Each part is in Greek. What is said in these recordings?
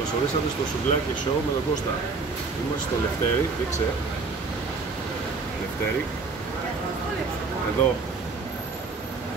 Καλώς ορίσατε στο Σουβλάκι Show με τον Κώστα. Είμαστε στο Λευτέρι, δείξε. Λευτέρι. Εδώ.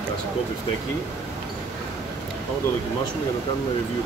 Κλασικό μπιφτέκι. Πάμε να το δοκιμάσουμε για να κάνουμε review.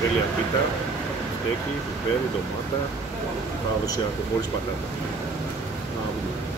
Τέλεια πίτα, μπιφτέκι, πιπέρι, ντομάτα, παραδοσιακό, χωρίς πατάτα. Να δούμε.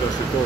Φανταστικό.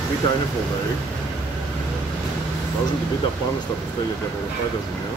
Η πίτα είναι φοβερή. Βάζουν την πίτα πάνω στα μπουφέ γιατί απορροφάει τα ζουμιά.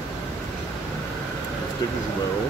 Μπιφτέκι ζουμερό.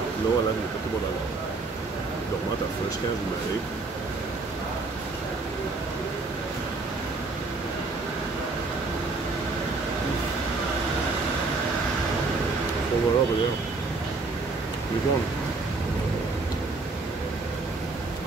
Απλό, αλλά δεν υπάρχει τίποτα άλλο. Η ντομάτα φρέσκια, ζουμερή. Φοβερό, παιδιά. Λοιπόν,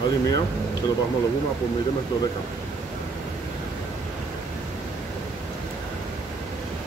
άλλη μία και το πραγματολογούμε από 0 μέχρι το 10.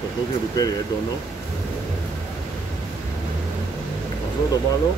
Το κόκκινο πιπέρι έντονο. Αυτό το βάλω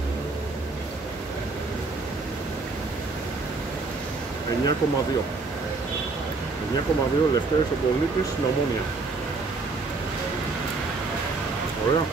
9,2. 9,2 λεπτές ο πολίτης στην Ομόνια. Ωραία.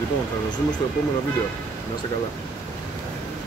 Λοιπόν, θα τα δούμε στο επόμενο βίντεο. Να είστε καλά.